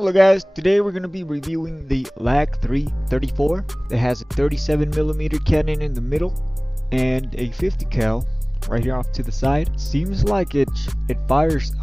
Hello guys, today we're going to be reviewing the LaGG-3-34 that has a 37mm cannon in the middle and a 50 cal right here off to the side. Seems like it it fires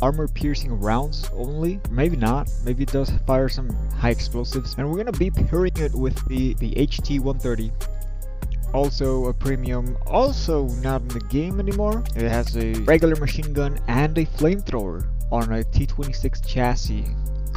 armor piercing rounds only. Maybe not. Maybe it does fire some high explosives. And we're going to be pairing it with the, the HT130 also a premium also not in the game anymore it has a regular machine gun and a flamethrower on a T26 chassis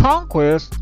conquest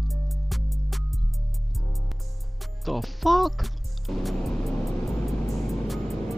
the fuck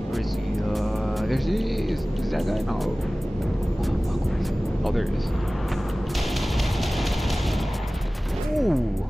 where is he uh there's he is, is that guy no oh, there he is Ooh,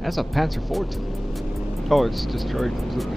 that's a Panzer IV. Oh, it's destroyed completely.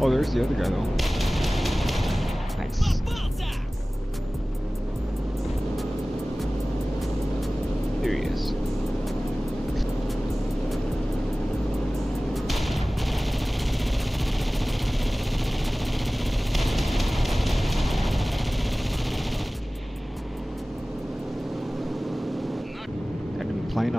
Oh, there's the other guy though.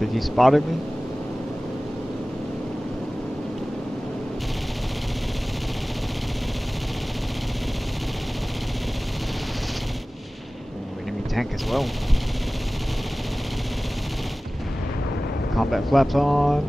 Think he spotted me. Ooh, enemy tank as well. Combat flaps on.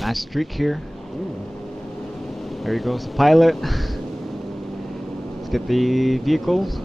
Nice streak here. Ooh. There he goes, the pilot. Let's get the vehicles.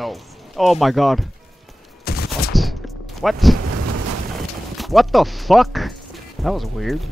No. Oh my god. What? What? What the fuck? That was weird.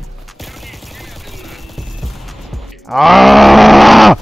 Ah!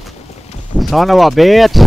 Son of a bitch!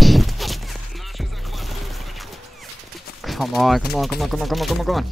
Come on, come on, come on, come on, come on, come on, come on.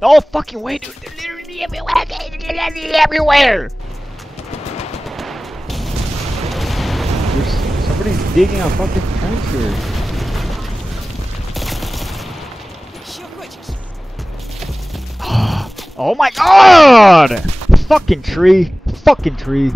No fucking way, dude. They're literally everywhere. They're literally everywhere. There's somebody's digging a fucking trench here. Oh my god! Fucking tree. Fucking tree.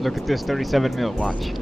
Look at this 37 mil. Watch.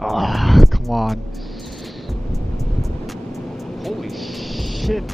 Ah, oh, come on. Holy shit.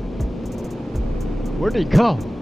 Where'd he come?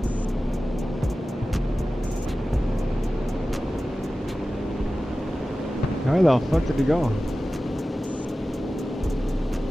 Where the fuck did he go?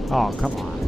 Oh, come on.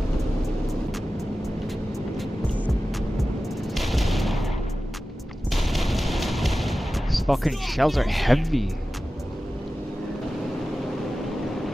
These fucking shells are heavy.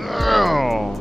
Oh,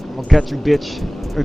I'm gonna catch you, bitch.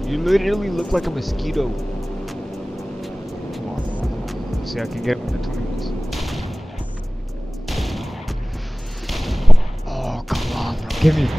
You literally look like a mosquito. Come on, on. See, I can get Give me.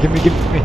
Give me, give me.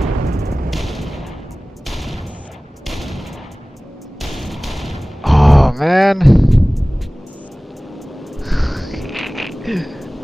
Oh, man.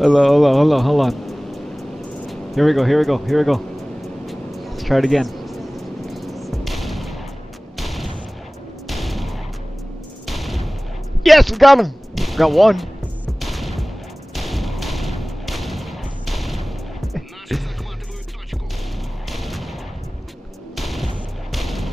on, hold on, hold on, hold on. Here we go, here we go, here we go. Let's try it again. Yes, we got him. Got one.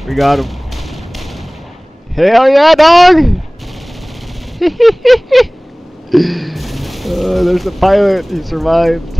We got him. Hell yeah, dog! uh, there's the pilot. He survived.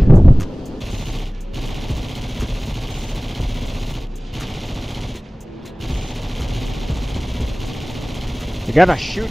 You gotta shoot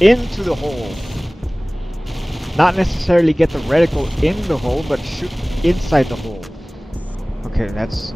into the hole. Not necessarily get the reticle in the hole, but shoot inside the hole. Okay, that's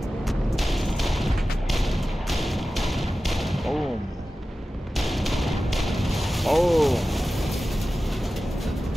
Boom.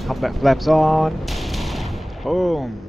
Combat flaps on. Boom.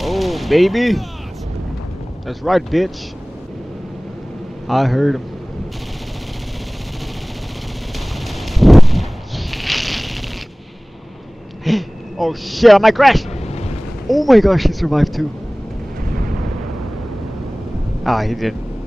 Oh, baby. That's right, bitch. I heard him. oh shit, I might crash! Oh my gosh, he survived too. Ah, he didn't.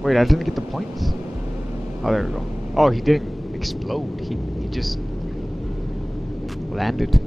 Wait, I didn't get the points? Oh, there we go. Oh, he didn't explode. He, he just landed.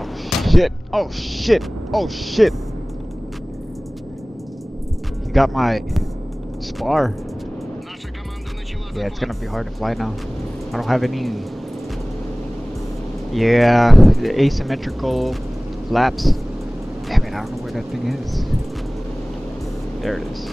Oh, shit. Oh, shit. Oh, shit. He got my spar. Yeah, it's gonna be hard to fly now. I don't have any... Yeah, the asymmetrical flaps. Damn it, I don't know where that thing is. There it is.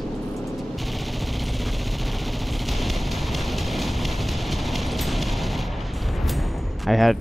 I had.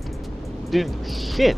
Dude, shit!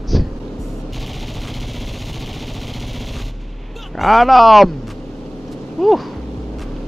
Got him! Woo!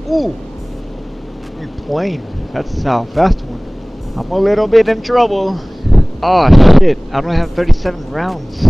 Ooh! We plane. That's how fast one. I'm a little bit in trouble. Oh shit! I don't have 37 rounds.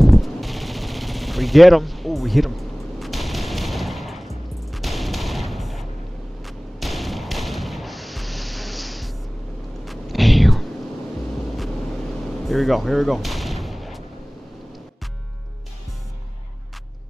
We get him. Oh, we hit him. Here we go. Here we go.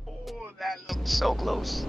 Oh, that looked so close.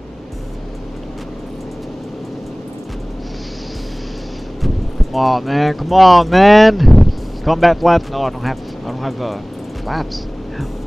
Come on, man. Come on, man. Combat flaps. No, I don't have. I don't have uh, flaps.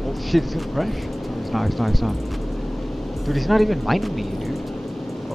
Oh shit, he's gonna crash. No, he's not. He's not. He's not. Dude, he's not even minding me, dude.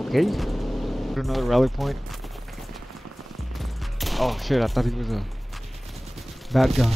Okay. Another rally point. Oh shit! I thought he was a bad guy.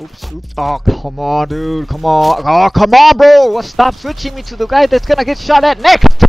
Oops, oops. Oh, come on, dude. Come on. Oh, come on, bro. Stop switching me to the guy that's gonna get shot at next.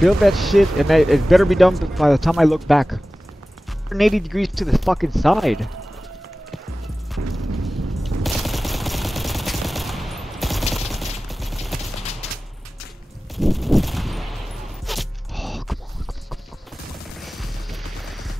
Build that shit, and it better be done by the time I look back. 180 degrees to the fucking side.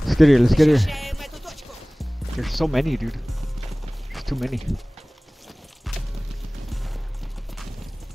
Let's get here, let's get here. There's so many, dude. There's too many.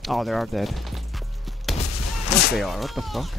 Oh, they are dead. Of course they are, what the fuck?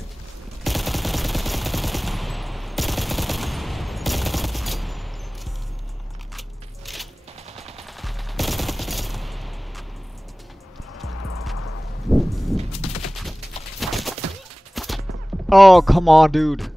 Oh, come on, dude.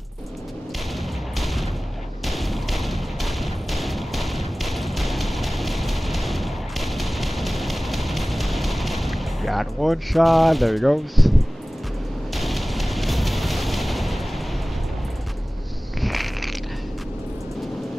Got one shot. There he goes.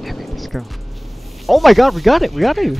Damn it, let's go. Oh my god, we got it. We got it.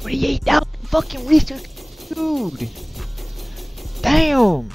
48,000 fucking research. Dude. Damn.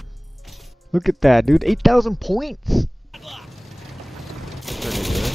Look at that, dude. 8,000 points. Pretty good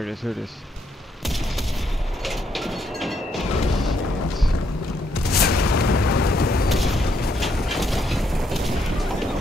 here it is, here it is.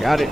Got it.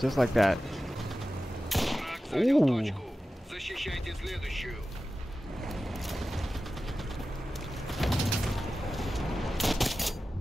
Just like that. Ooh.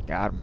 Got him.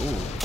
Ooh.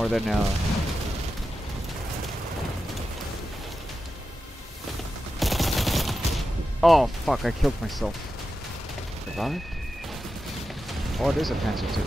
More than uh Oh fuck, I killed myself. Survived? Oh, there's a pencil too.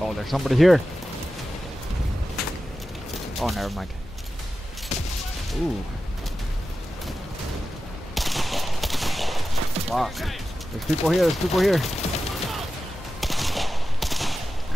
Oh, there's somebody here. Oh, never mind. Ooh. Fuck. There's people here, there's people here.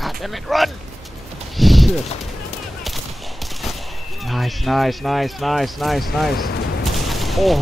God Damn it, run! Shit. Nice, nice, nice, nice, nice, nice. Oh,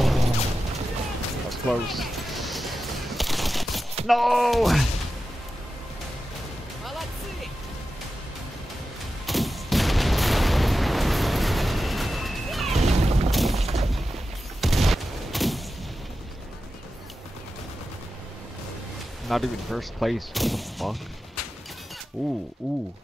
that's close. No! Not even first place. What the fuck? Ooh, ooh.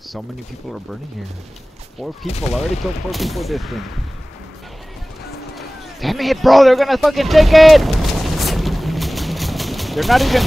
So many people are burning here. Four people. I already killed four people this thing. Damn it, bro! They're gonna fucking take it! They're not even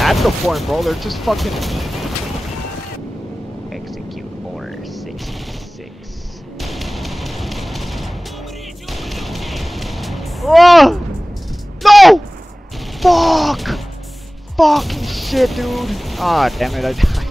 at the point, bro. They're just fucking. Execute order 66. Oh! Dude! Ah, damn it, I died.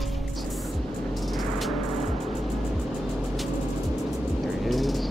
There he is.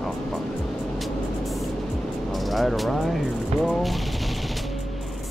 Oh, fuck. Alright, alright, here we go.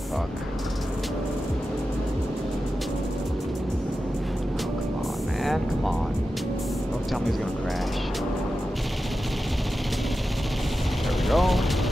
Fuck. Oh, come on, man, come on. Don't tell me he's gonna crash. There we go.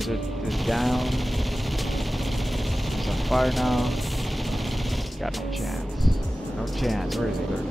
Transit is down. He's on fire now. Got no chance. No chance. Where is he? There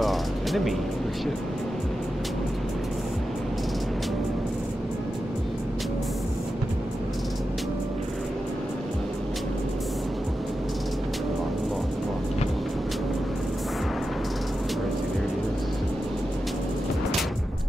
uh, enemy. Oh shit.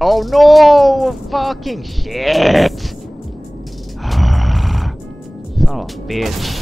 Oh no! Fucking shit! Son of a bitch.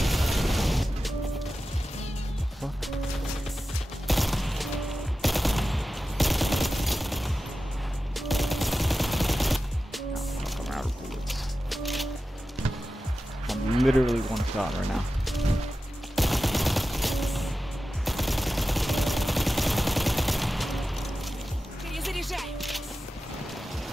Oh, literally one shot right now.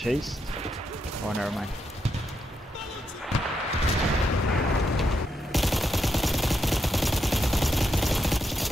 Chased? Oh, never mind.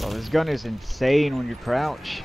Oh, this gun is insane when you crouch.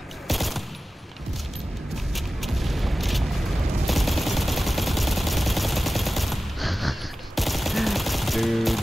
Dude.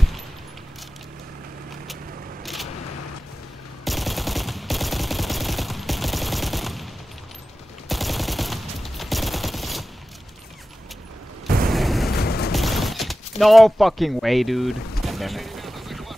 No fucking way, dude. Damn it.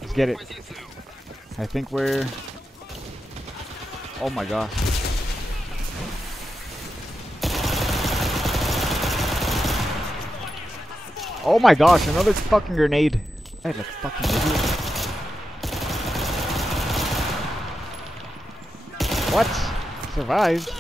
Let's get it. I think we're... Oh my gosh. Oh my gosh, another fucking grenade. I had a fucking idiot. What? Survived.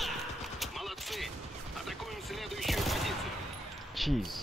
Jeez.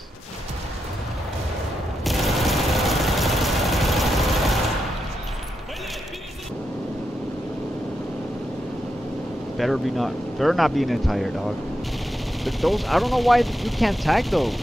Better be not. Better not be an entire dog. But those, I don't know why you can't tag those.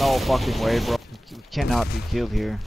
No fucking way, bro. You cannot be killed here.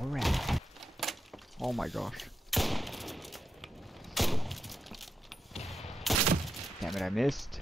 Alright. Oh my gosh. Damn it, I missed.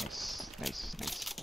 Nice, nice, nice.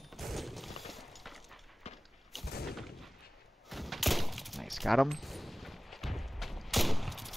Nice, got him.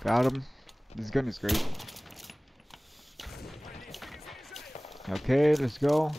Got him. This gun is great. Okay, let's go.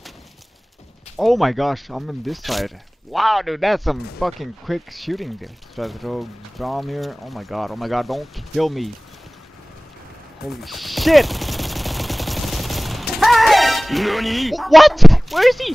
Oh my gosh, I'm on this side. Wow, dude, that's some fucking quick shooting there. Try to throw bomb here. Oh my god, oh my god, don't kill me. Holy shit! NANI? What? Where is he?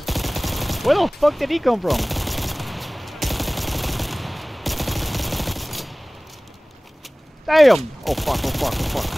Where the fuck did he come from? Damn! Oh fuck, oh fuck, oh fuck.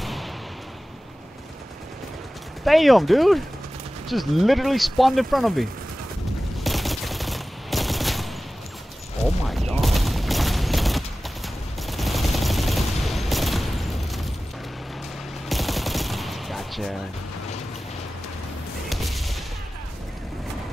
Damn, dude! Just literally spawned in front of me. Oh my god. Gotcha.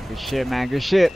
Good shit, man. Good shit.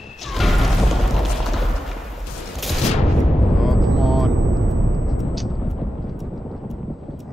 Oh, come on.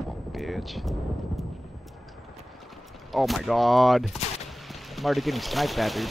Oh, bitch. Oh my god. I'm already getting sniped at, dude.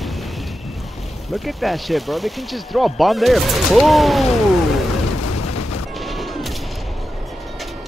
Look at that shit, bro. They can just throw a bomb there. Boom!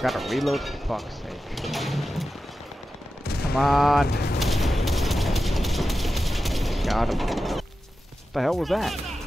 Gotta reload for fuck's sake. Come on. Got him. What the hell was that?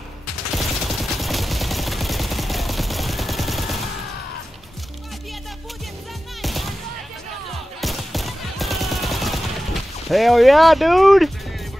Hell yeah, dude!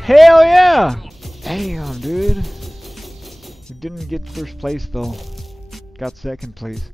Hell yeah! Damn, dude. We didn't get first place though. Got second place.